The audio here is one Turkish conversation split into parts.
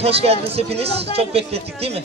Evet hoş geldiniz hepiniz. Çok beklettik değil mi?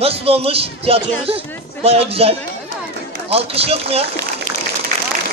Nasıl olmuş tiyatromuz? Baya güzel. Alkış yok mu ya?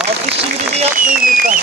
Alkış şimdi yapmayın lütfen.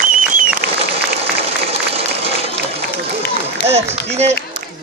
Evet yine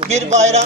bir bayram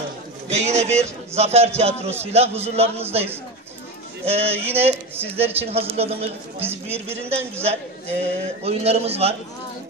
ve yine bir zafer tiyatrosuyla huzurlarınızdayız. Ee, yine sizler için hazırladığımız biz birbirinden güzel e, oyunlarımız var.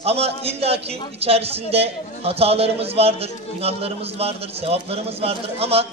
Ama illaki içerisinde hatalarımız vardır, günahlarımız vardır, sevaplarımız vardır ama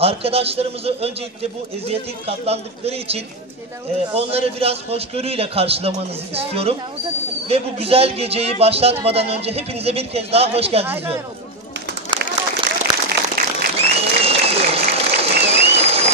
arkadaşlarımızı öncelikle bu eziyeti katlandıkları için e, onları biraz hoşgörüyle karşılamanızı istiyorum. Ve bu güzel geceyi başlatmadan önce hepinize bir kez daha hoş geldiniz diyorum.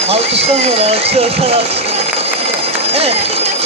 Alkışlamıyorlar, alkışlıyorlar. Evet,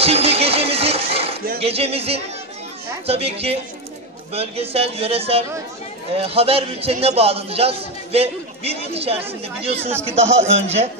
şimdi gecemizin, gecemizin tabii ki bölgesel, yöresel e, haber bültenine bağlanacağız. Ve bir yıl içerisinde biliyorsunuz ki daha önce,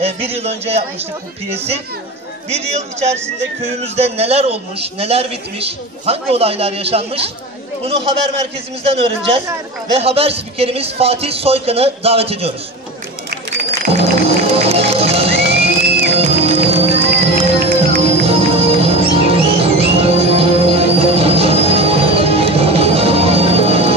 e, bir yıl önce yapmıştık bu piyesi. Bir yıl içerisinde köyümüzde neler olmuş, neler bitmiş, hangi olaylar yaşanmış bunu haber merkezimizden öğreneceğiz. Ve haber spikerimiz Fatih Soykan'ı davet ediyoruz.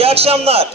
İyi akşamlar.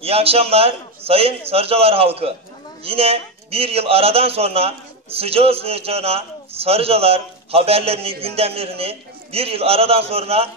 İyi akşamlar sayın Sarıcalar halkı. Yine bir yıl aradan sonra sıcağı sıcağına Sarıcalar haberlerini, gündemlerini bir yıl aradan sonra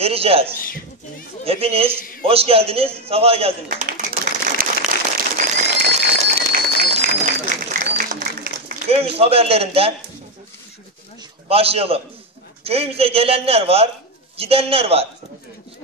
vereceğiz. Hepiniz hoş geldiniz, sabah geldiniz. Köyümüz haberlerinden başlayalım. Köyümüze gelenler var, gidenler var.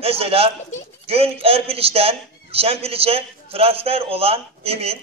Mesela Gönlük Erpiliş'ten Şempiliç'e transfer olan Emin,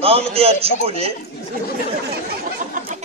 namı diğer Cubuli,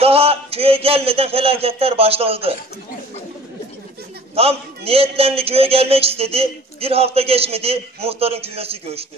daha köye gelmeden felaketler başladı. Tam niyetlendi köye gelmek istedi, bir hafta geçmedi, muhtarın kümesi göçtü.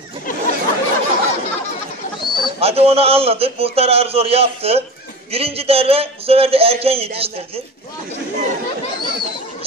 Hadi onu anladık, muhtar arzor yaptı. Birinci derve bu sefer de erken yetiştirdi.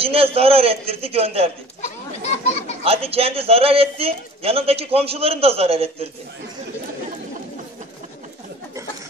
Yine zarar ettirdi, gönderdi. Hadi kendi zarar etti, yanındaki komşuların da zarar ettirdi.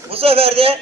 Bu sefer de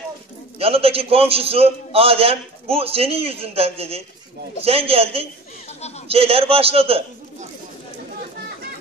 yanındaki komşusu Adem bu senin yüzünden dedi. Sen geldin, şeyler başladı.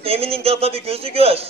Emin'in de tabii gözü göz.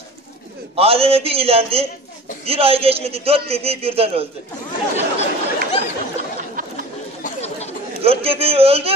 Adem'e bir ilendi, bir ay geçmedi dört köpeği birden öldü. Dört köpeği öldü,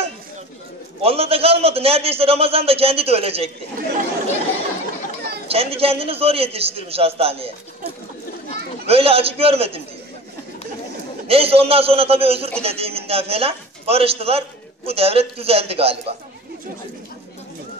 Onunla da kalmadı. Neredeyse Ramazan'da kendi de ölecekti. Kendi kendini zor yetiştirmiş hastaneye. Böyle acı görmedim diyor. Neyse ondan sonra tabii özür diledi Emin'den falan. Barıştılar. Bu devret düzeldi galiba.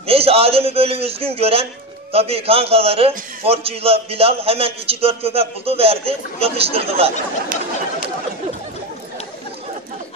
Neyse Adem'i böyle üzgün gören tabii kankaları Forçu'yla Bilal hemen iki dört köpek buldu verdi yatıştırdılar.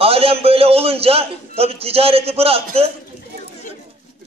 Adem böyle olunca tabi ticareti bıraktı.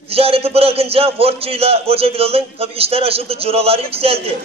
Ticareti bırakınca Fortçu'yla Koca Bilal'ın tabi işler açıldı, cirolar yükseldi.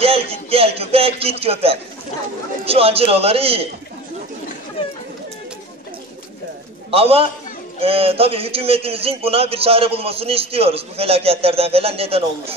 Gel git gel köpek, git köpek. Şu an ciroları iyi. Ama e, tabi hükümetimizin buna bir çare bulmasını istiyoruz. Bu felaketlerden falan neden olmuş.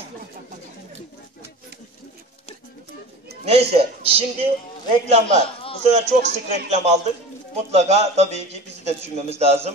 Neyse şimdi reklamlar. Bu sefer çok sık reklam aldık mutlaka tabii ki bizi de düşünmemiz lazım.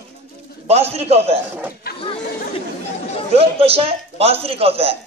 Basri Kafe. Dört köşe Basri Kafe.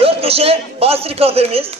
Dört köşe Basri Kafemiz.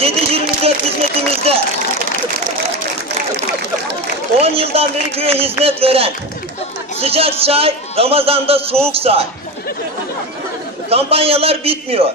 7-24 hizmetimizde. 10 yıldan beri köye hizmet veren sıcak çay, Ramazan'da soğuk çay. Kampanyalar bitmiyor.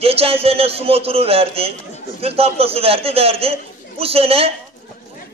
Geçen sene su motoru verdi, kül tablası verdi, verdi. Bu sene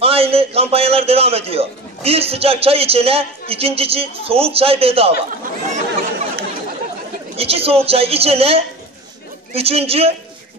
aynı kampanyalar devam ediyor. Bir sıcak çay içene ikincisi soğuk çay bedava. İki soğuk çay içene Üçüncü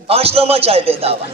haşlama çay bedava.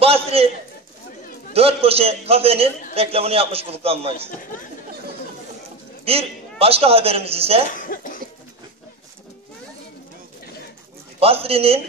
Basri dört köşe kafenin reklamını yapmış bulunmaktayız. Bir başka haberimiz ise Basri'nin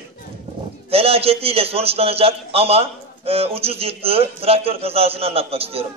felaketiyle sonuçlanacak ama e, ucuz yırttığı traktör kazasını anlatmak istiyorum.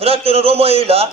Traktörün Romeo'yla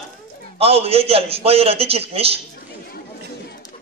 avluya gelmiş, bayıra dikiltmiş.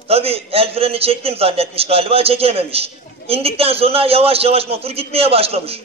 Tabi el freni çektim zannetmiş galiba, çekememiş. İndikten sonra yavaş yavaş motor gitmeye başlamış.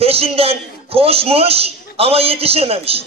Peşinden koşmuş ama yetişememiş.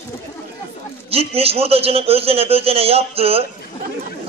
Gitmiş hurdacının özene bözene yaptığı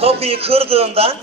kapıyı kırdığından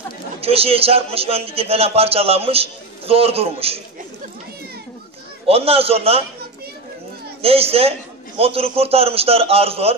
köşeye çarpmış, dikil falan parçalanmış, zor durmuş. Ondan sonra neyse motoru kurtarmışlar ar zor.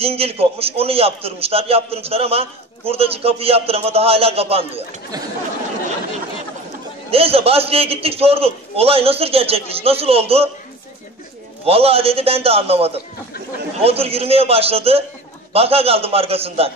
Dingil kopmuş, onu yaptırmışlar, yaptırmışlar ama hurdacı kapıyı yaptıramadı hala kapanmıyor. Neyse Basri'ye gittik sorduk. Olay nasıl gerçekleşti, nasıl oldu? Vallahi dedi ben de anlamadım. Motor yürümeye başladı. Baka kaldım arkasından.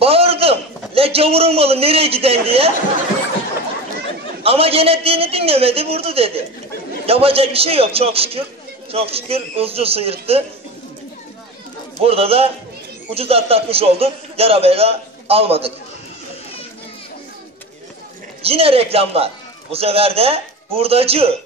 Bağırdım. Le gavurun malı nereye giden diye. Ama genetliğini dinlemedi vurdu dedi. Yapacak bir şey yok çok şükür. Çok şükür uzcu sıyırttı. Burada da ucuz atlatmış olduk. Yarabayla almadık. Yine reklamlar. Bu sefer de hurdacı.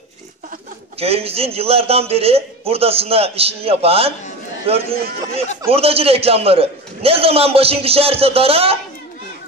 Köyümüzün yıllardan beri hurdasına işini yapan gördüğünüz gibi hurdacı reklamları. Ne zaman başın düşerse dara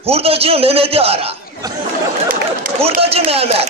hurdacı Mehmet'i ara. Hurdacı Mehmet.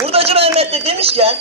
Hurdacı Mehmet de demişken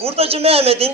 Hurdacı Mehmet'in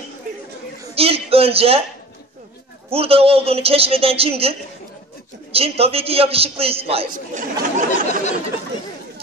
ilk önce burada olduğunu keşfeden kimdir? Kim? Tabii ki yakışıklı İsmail.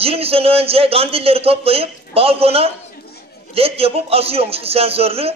20 sene önce kandilleri toplayıp balkona led yapıp asıyormuştu sensörlü.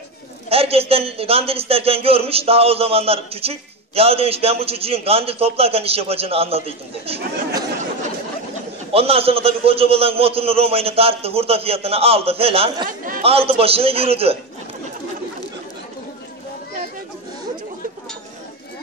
Herkesten kandil isterken görmüş. Daha o zamanlar küçük. Ya demiş ben bu çocuğun kandil toplarken iş yapacağını anladıydım demiş. Ondan sonra tabii koca balan motorunu Roma'yını tarttı, hurda fiyatını aldı falan. Aldı başını yürüdü.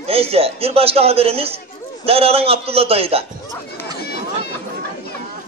Neyse bir başka haberimiz Deralan Abdullah dayıdan.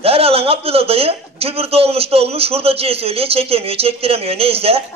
Deralan Abdullah dayı kübürde olmuş da olmuş hurdacıya söylüyor çekemiyor çektiremiyor neyse.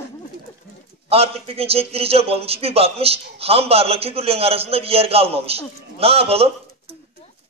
Artık bir gün çektirecek olmuş bir bakmış hambarla kübürlüğün arasında bir yer kalmamış. Ne yapalım?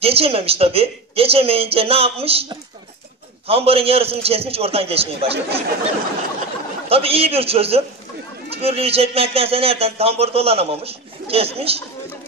Geçememiş tabi. Geçemeyince ne yapmış? Hambarın yarısını kesmiş oradan geçmeye başlamış. Tabi iyi bir çözüm. Kübürlüğü çekmektense nereden tambur dolanamamış. Kesmiş.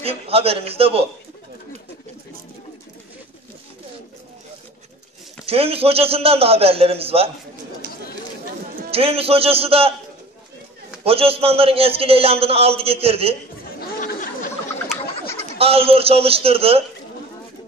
Bir haberimiz de bu. Köyümüz hocasından da haberlerimiz var. Köyümüz hocası da Hoca Osmanların eski leylandını aldı getirdi. Az zor çalıştırdı.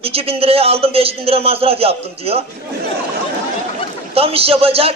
2000 liraya aldım 5000 lira masraf yaptım diyor. Tam iş yapacak.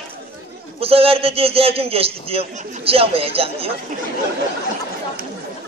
Bu sefer de diyor zevkim geçti diyor. Şey yapmayacağım diyor.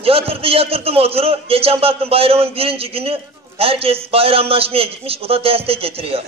Yatırdı yatırdı motoru. Geçen baktım bayramın birinci günü herkes bayramlaşmaya gitmiş. O da destek getiriyor.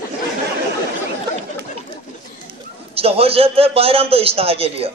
İşte hoca da bayramda iştaha geliyor.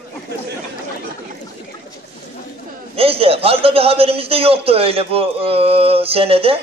Neyse fazla bir haberimiz de yoktu öyle bu e, senede.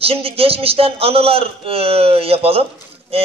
Şimdi geçmişten anılar e, yapalım. E,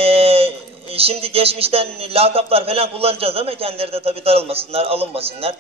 şimdi geçmişten lakaplar falan kullanacağız ama kendileri de tabii darılmasınlar, alınmasınlar.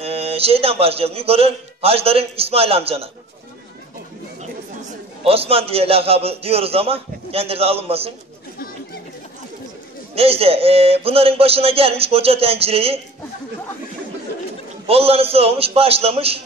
E, şeyden başlayalım. Yukarı Hacdar'ın İsmail amcana. Osman diye lakabı diyoruz ama kendileri de alınmasın. Neyse e, bunların başına gelmiş koca tencereyi kollarını olmuş başlamış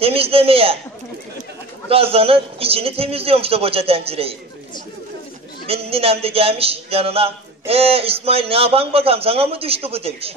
temizlemeye. Kazanın içini temizliyormuş da koca tencereyi. Benim ninem de gelmiş yanına. E İsmail ne yapan bakalım sana mı düştü bu demiş.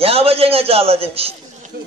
ne yapacaksın acaba demiş.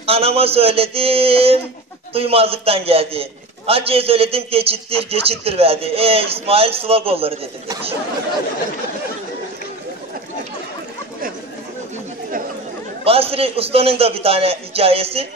Anama söyledim duymazlıktan geldi. Hacı'ya söyledim geçittir geçittir verdi. E İsmail sıva kolları dedim demiş. Basri Usta'nın da bir tane hikayesi.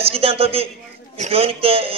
Eskiden tabi Göynük'te e,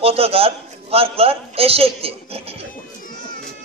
otogar, parklar eşekti.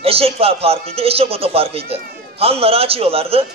Eşek parkıydı, eşek otoparkıydı. Hanları açıyorlardı.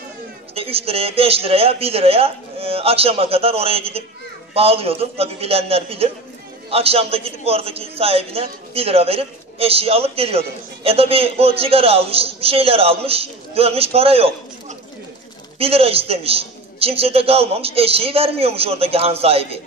İşte 3 liraya, 5 liraya, 1 liraya e, akşama kadar oraya gidip bağlıyordun. Tabi bilenler bilir. Akşamda gidip oradaki sahibine 1 lira verip eşeği alıp geliyordu. E tabi bu sigara almış, bir şeyler almış, dönmüş para yok. 1 lira istemiş. Kimse de kalmamış, eşeği vermiyormuş oradaki han sahibi.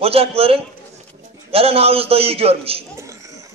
Ocakların Eren Havuz dayıyı görmüş.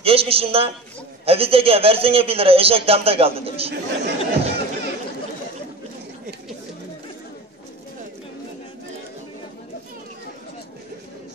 Geçmişinden Hafize gel versene 1 lira eşek damda kaldı demiş.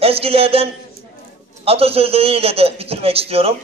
Eskilerden atasözleriyle de bitirmek istiyorum.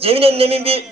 Cemil annemin bir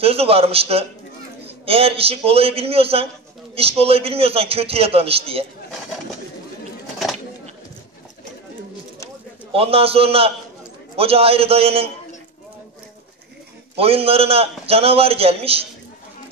sözü varmıştı. Eğer işi kolayı bilmiyorsan, iş kolayı bilmiyorsan kötüye danış diye. Ondan sonra Hoca Hayri dayının koyunlarına canavar gelmiş.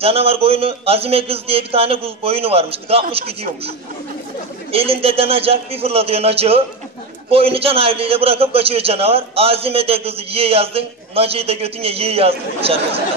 Canavar koyunu Azime kız diye bir tane kuz- koyunu varmış. Kapmış gidiyormuş. Elinde denacak bir fırlatıyor nacağı. Koyunu can havliyle bırakıp kaçıyor canavar. Azime de kızı yiye yazdın. Nacıyı da götüne yiye yazdın. şarkısında.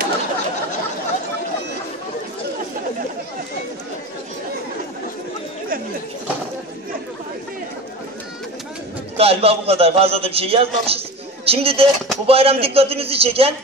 Galiba bu kadar. Fazla da bir şey yazmamışız. Şimdi de bu bayram dikkatimizi çeken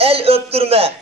el öptürme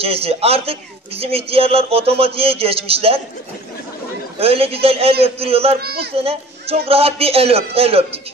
şeysi. Artık bizim ihtiyarlar otomatiğe geçmişler. Öyle güzel el öptürüyorlar. Bu sene çok rahat bir el öp, el öptük.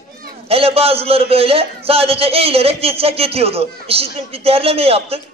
Hele bazıları böyle sadece eğilerek geçsek yetiyordu. İşte bir derleme yaptık.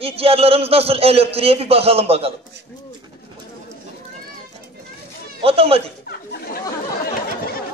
İhtiyarlarımız nasıl el öptürüyor bir bakalım bakalım. Otomatik.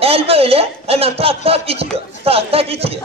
El böyle hemen tak tak itiyor. Tak tak itiyor.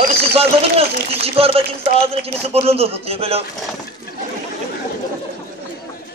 Tabii siz fazla bilmiyorsunuz. Biz yukarıda kimisi ağzını kimisi burnunu tutuyor böyle.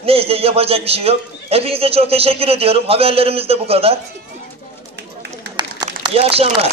Neyse yapacak bir şey yok. Hepinize çok teşekkür ediyorum. Haberlerimiz de bu kadar. İyi akşamlar.